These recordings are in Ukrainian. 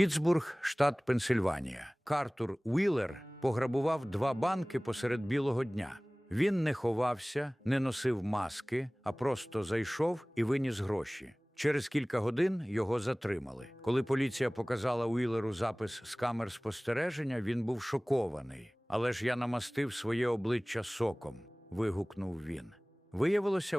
Пітсбург, штат Пенсильванія. Картур Уілер пограбував два банки посеред білого дня. Він не ховався, не носив маски, а просто зайшов і виніс гроші. Через кілька годин його затримали. Коли поліція показала Уілеру запис з камер спостереження, він був шокований. Але ж я намастив своє обличчя соком, вигукнув він. Виявилося,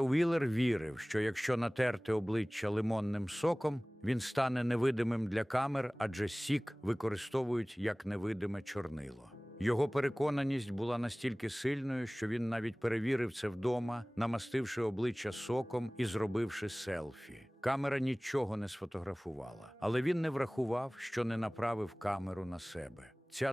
Уілер вірив, що якщо натерти обличчя лимонним соком, він стане невидимим для камер, адже сік використовують як невидиме чорнило. Його переконаність була настільки сильною, що він навіть перевірив це вдома, намастивши обличчя соком і зробивши селфі. Камера нічого не сфотографувала, але він не врахував, що не направив камеру на себе. Ця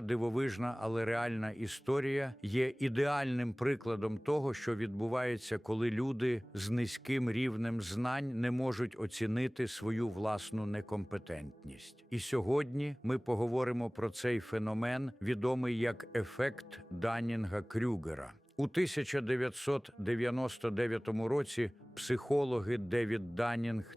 дивовижна, але реальна історія є ідеальним прикладом того, що відбувається, коли люди з низьким рівнем знань не можуть оцінити свою власну некомпетентність. І сьогодні ми поговоримо про цей феномен, відомий як ефект Данінга Крюгера. У 1999 році психологи Девід Данінг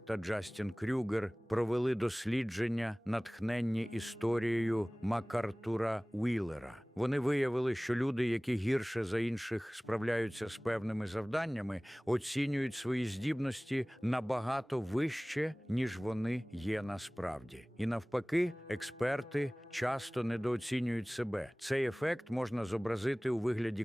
та Джастін Крюгер провели дослідження, натхненні історією Макартура Уілера. Вони виявили, що люди, які гірше за інших справляються з певними завданнями, оцінюють свої здібності набагато вище, ніж вони є насправді. І навпаки, експерти часто недооцінюють себе. Цей ефект можна зобразити у вигляді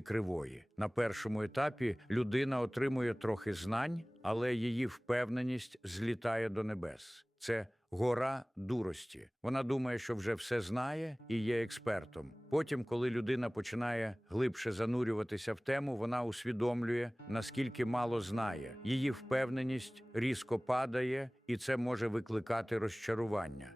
кривої. На першому етапі людина отримує трохи знань, але її впевненість злітає до небес. Це гора дурості. Вона думає, що вже все знає і є експертом. Потім, коли людина починає глибше занурюватися в тему, вона усвідомлює, наскільки мало знає. Її впевненість різко падає, і це може викликати розчарування.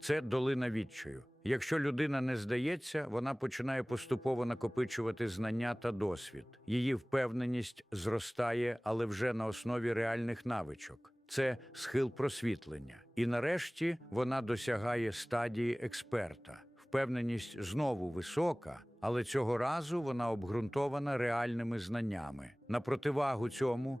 Це долина відчаю. Якщо людина не здається, вона починає поступово накопичувати знання та досвід. Її впевненість зростає, але вже на основі реальних навичок. Це схил просвітлення. І нарешті вона досягає стадії експерта. Впевненість знову висока, але цього разу вона обґрунтована реальними знаннями. На противагу цьому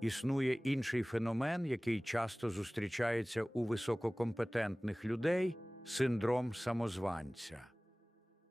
існує інший феномен, який часто зустрічається у висококомпетентних людей синдром самозванця.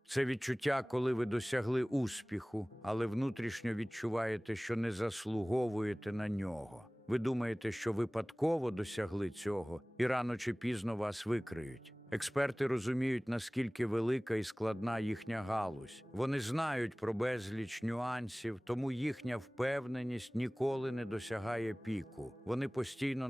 Це відчуття, коли ви досягли успіху, але внутрішньо відчуваєте, що не заслуговуєте на нього. Ви думаєте, що випадково досягли цього, і рано чи пізно вас викриють. Експерти розуміють, наскільки велика і складна їхня галузь. Вони знають про безліч нюансів, тому їхня впевненість ніколи не досягає піку. Вони постійно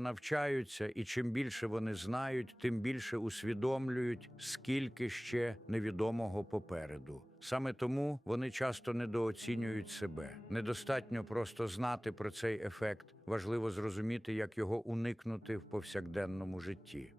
навчаються, і чим більше вони знають, тим більше усвідомлюють, скільки ще невідомого попереду. Саме тому вони часто недооцінюють себе. Недостатньо просто знати про цей ефект. Важливо зрозуміти, як його уникнути в повсякденному житті.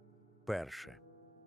Перше.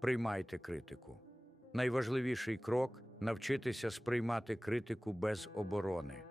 Приймайте критику. Найважливіший крок навчитися сприймати критику без оборони.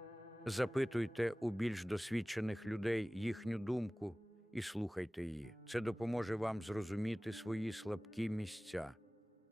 Запитуйте у більш досвідчених людей їхню думку і слухайте її. Це допоможе вам зрозуміти свої слабкі місця.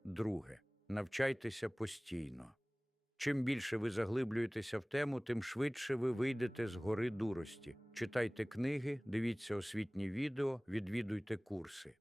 Друге, навчайтеся постійно. Чим більше ви заглиблюєтеся в тему, тим швидше ви вийдете з гори дурості. Читайте книги, дивіться освітні відео, відвідуйте курси.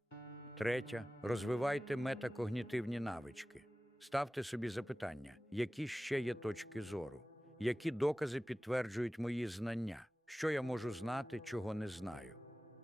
Третя розвивайте метакогнітивні навички. Ставте собі запитання, які ще є точки зору, які докази підтверджують мої знання, що я можу знати, чого не знаю.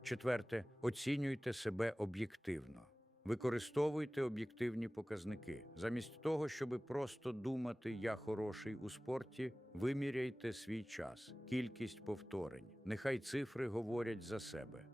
Четверте, оцінюйте себе об'єктивно. Використовуйте об'єктивні показники. Замість того, щоб просто думати я хороший у спорті, виміряйте свій час, кількість повторень. Нехай цифри говорять за себе.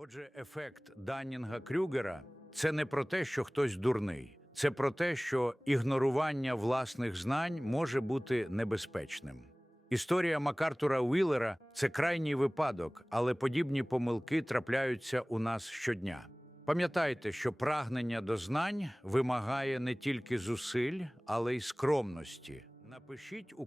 Отже, ефект Даннінга Крюгера це не про те, що хтось дурний, це про те, що ігнорування власних знань може бути небезпечним. Історія Макартура Уіллера – це крайній випадок, але подібні помилки трапляються у нас щодня. Пам'ятайте, що прагнення до знань вимагає не тільки зусиль, але й скромності. Напишіть у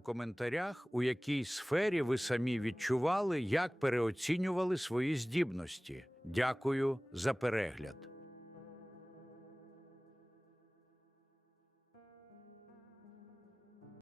коментарях, у якій сфері ви самі відчували, як переоцінювали свої здібності. Дякую за перегляд.